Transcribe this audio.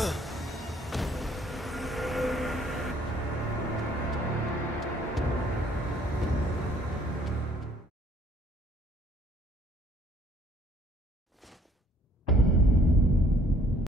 Ugh.